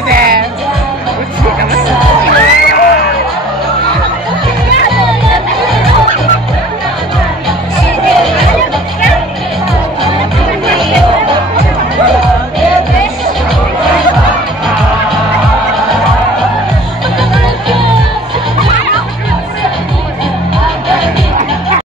I